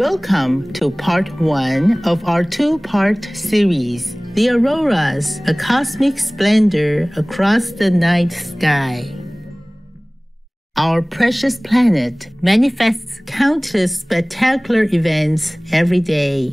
Welcome to part one of our two part series, The Auroras, a cosmic splendor across the night sky. Our precious planet manifests countless spectacular events every day.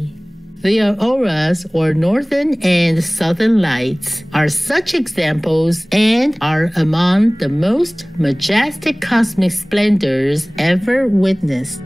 The auroras or northern and southern lights are such examples and are among the most majestic cosmic splendors ever witnessed.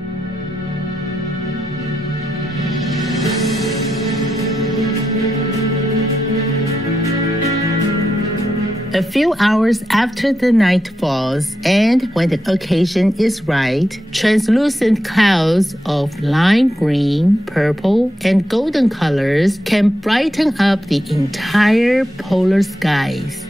A few hours after the night falls, and when the occasion is right, translucent clouds of lime green, purple, and golden colors can brighten up the entire polar skies.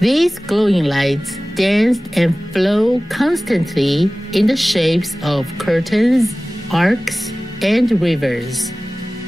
These glowing lights dance and flow constantly in the shapes of curtains, arcs, and rivers.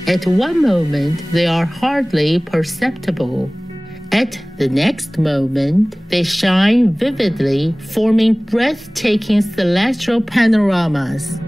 At one moment, they are hardly perceptible at the next moment, they shine vividly, forming breathtaking celestial panoramas.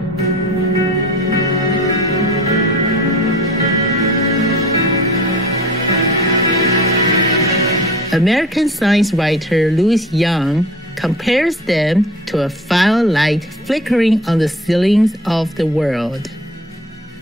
American science writer Louis Young compares them to a firelight flickering on the ceilings of the world.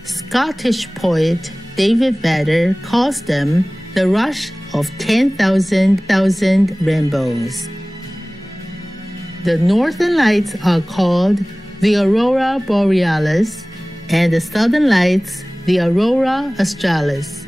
Scottish poet David Vedder calls them the rush of 10,000 thousand rainbows. The northern lights are called the aurora borealis and the southern lights the aurora australis.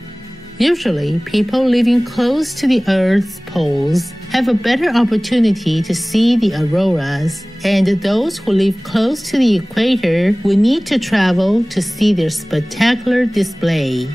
Usually, people living close to the Earth's poles have a better opportunity to see the auroras, and those who live close to the equator will need to travel to see their spectacular display.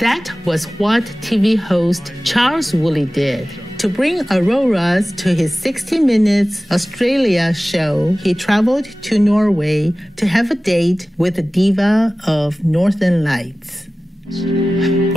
That was what TV host Charles Wooley did. To bring auroras to his 60 Minutes Australia show, he traveled to Norway to have a date with the diva of Northern Lights.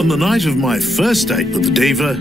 On the night of my first date with the diva,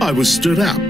I was stood up.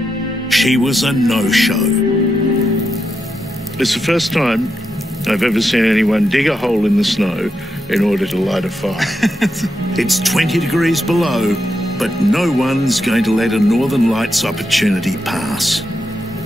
She was a no show. It's the first time I've ever seen anyone dig a hole in the snow in order to light a fire. it's 20 degrees below, but no one's going to let a Northern Lights opportunity pass.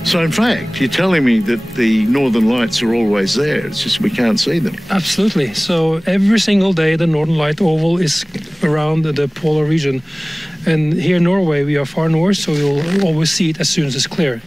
So, in fact, you're telling me that the Northern Lights are always there. It's just we can't see them. Absolutely. So, every single day, the Northern Light Oval is around the polar region. And here in Norway, we are far north, so you'll always see it as soon as it's clear.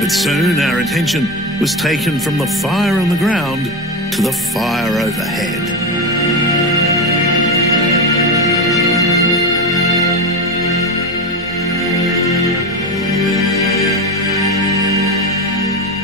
But soon our attention was taken from the fire on the ground to the fire overhead.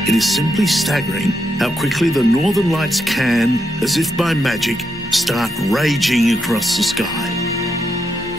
It is simply staggering how quickly the northern lights can, as if by magic, start raging across the sky.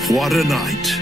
What a night!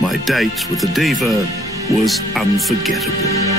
My date with the diva was unforgettable.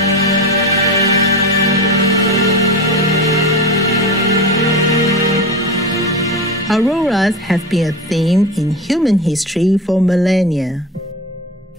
Auroras have been a theme in human history for millennia.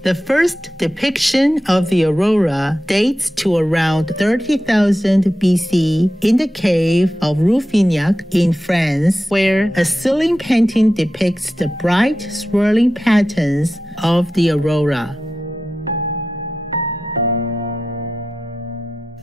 The first depiction of the aurora dates to around 30,000 BC in the cave of Rouffignac in France, where a ceiling painting depicts the bright swirling patterns of the aurora.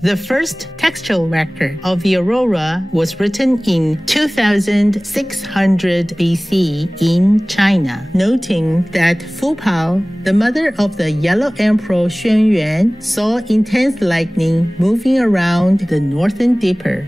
The first textual record of the aurora was written in 2600 BC in China, noting that Fu Pao, the mother of the Yellow Emperor Xuan Yuan, saw intense lightning moving around the northern dipper.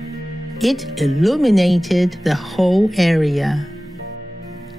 It illuminated the whole area.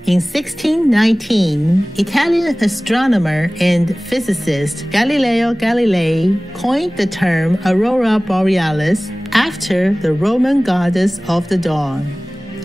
In 1619, Italian astronomer and physicist Galileo Galilei coined the term aurora borealis after the Roman goddess of the dawn.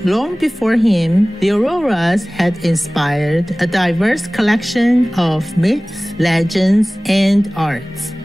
Long before him, the auroras had inspired a diverse collection of myths, legends, and arts.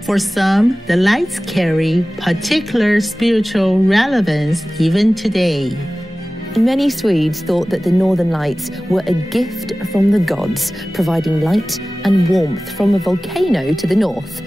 For some, the lights carry particular spiritual relevance even today. Many Swedes thought that the Northern Lights were a gift from the gods, providing light and warmth from a volcano to the north.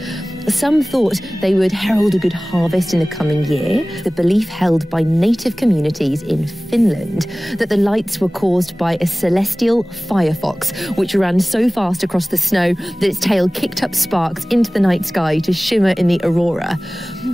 Some thought they would herald a good harvest in the coming year. The belief held by native communities in Finland that the lights were caused by a celestial firefox, which ran so fast across the snow that its tail kicked up sparks into the night sky to shimmer in the aurora.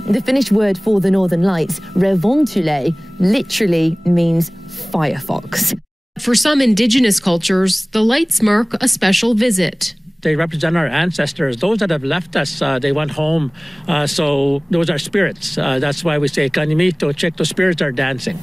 The Finnish word for the northern lights, revontule, literally means firefox. For some indigenous cultures, the lights mark a special visit they represent our ancestors. Those that have left us, uh, they went home. Uh, so those are spirits. Uh, that's why we say Kanimito, check the spirits are dancing.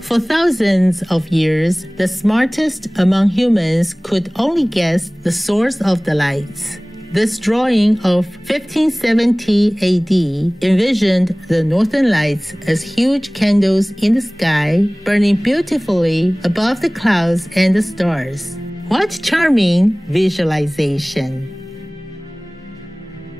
For thousands of years, the smartest among humans could only guess the source of the lights. This drawing of 1570 AD envisioned the northern lights as huge candles in the sky burning beautifully above the clouds and the stars. What charming visualization!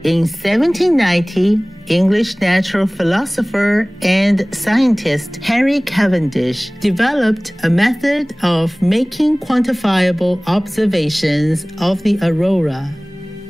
In 1790, English natural philosopher and scientist Henry Cavendish developed a method of making quantifiable observations of the aurora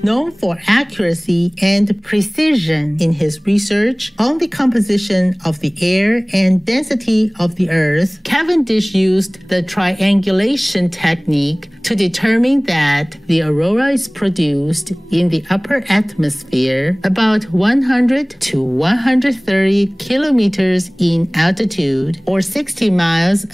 known for accuracy and precision in his research on the composition of the air and density of the Earth, Cavendish used the triangulation technique to determine that the aurora is produced in the upper atmosphere about 100 to 130 kilometers in altitude or 60 miles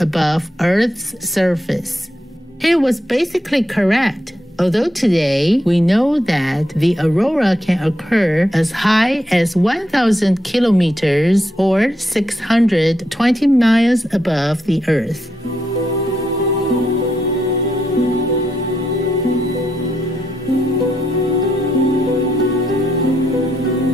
above Earth's surface. He was basically correct Although today we know that the aurora can occur as high as 1,000 kilometers or 620 miles above the Earth.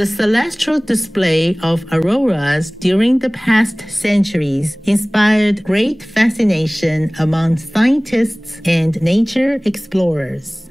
The celestial display of auroras during the past centuries inspired great fascination among scientists and nature explorers.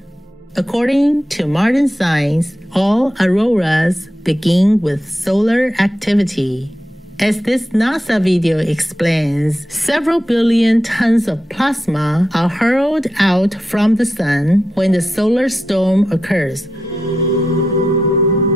According to modern science, all auroras begin with solar activity. As this NASA video explains, several billion tons of plasma are hurled out from the sun when the solar storm occurs.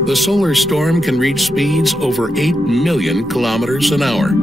The solar storm can reach speeds over 8 million kilometers an hour.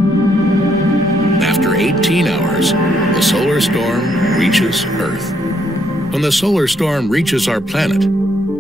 After 18 hours, the solar storm reaches Earth. When the solar storm reaches our planet,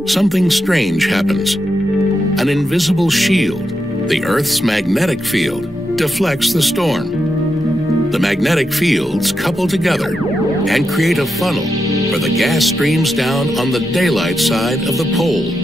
something strange happens. An invisible shield, the Earth's magnetic field, deflects the storm. The magnetic fields couple together and create a funnel where the gas streams down on the daylight side of the pole.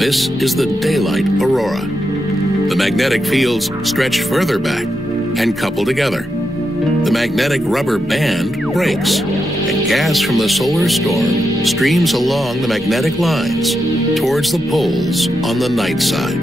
This is the daylight aurora. The magnetic fields stretch further back and couple together. The magnetic rubber band breaks, and gas from the solar storm streams along the magnetic lines towards the poles on the night side.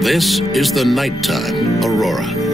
This is the nighttime aurora.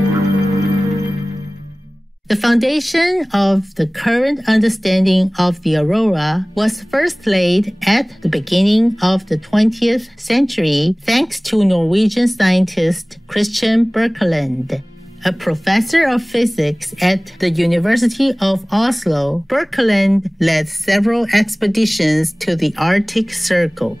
The foundation of the current understanding of the aurora was first laid at the beginning of the 20th century thanks to Norwegian scientist Christian Birkeland. A professor of physics at the University of Oslo, Birkeland led several expeditions to the Arctic Circle.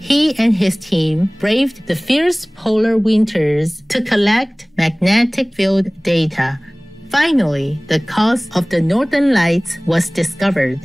He and his team braved the fierce polar winters to collect magnetic field data Finally, the cause of the northern lights was discovered.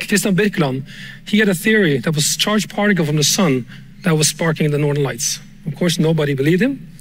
Christian Birkeland, he had a theory that was charged particle from the sun that was sparking the northern lights. Of course, nobody believed him.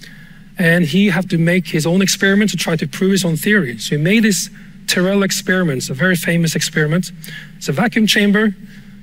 And he had to make his own experiment to try to prove his own theory. So he made this Terrella experiment, a very famous experiment. It's a vacuum chamber.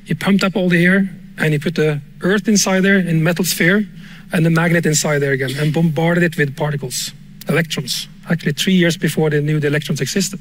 He pumped up all the air and he put the earth inside there in metal sphere and the magnet inside there again and bombarded it with particles, electrons actually three years before they knew the electrons existed.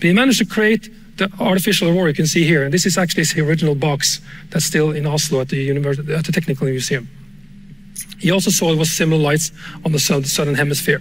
He managed to create the artificial aurora you can see here. And this is actually his original box that's still in Oslo at the, University, at the Technical Museum. He also saw it was similar lights on the southern hemisphere.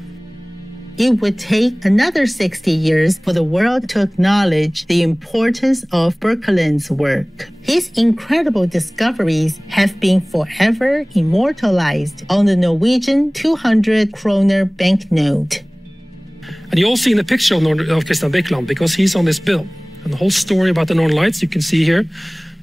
it would take another 60 years for the world to acknowledge the importance of Birkeland's work. His incredible discoveries have been forever immortalized on the Norwegian 200 kroner banknote. And you all see in the picture of, Nord- of Christian Birkeland because he's on this bill. And the whole story about the Northern Lights, you can see here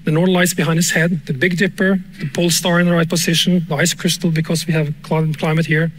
the Northern Lights behind his head, the Big Dipper, the pole star in the right position, the ice crystal because we have cl- climate here,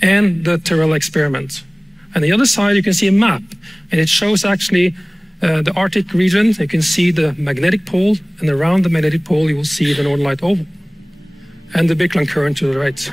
and the Terrella experiment. And the other side, you can see a map, and it shows actually uh, the Arctic region. You can see the magnetic pole, and around the magnetic pole, you will see the Northern Light oval, and the Birkeland current to the right.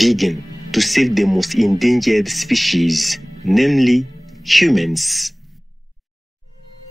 Vegan to save the most endangered species, namely humans.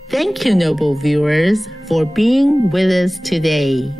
Thank you, noble viewers, for being with us today.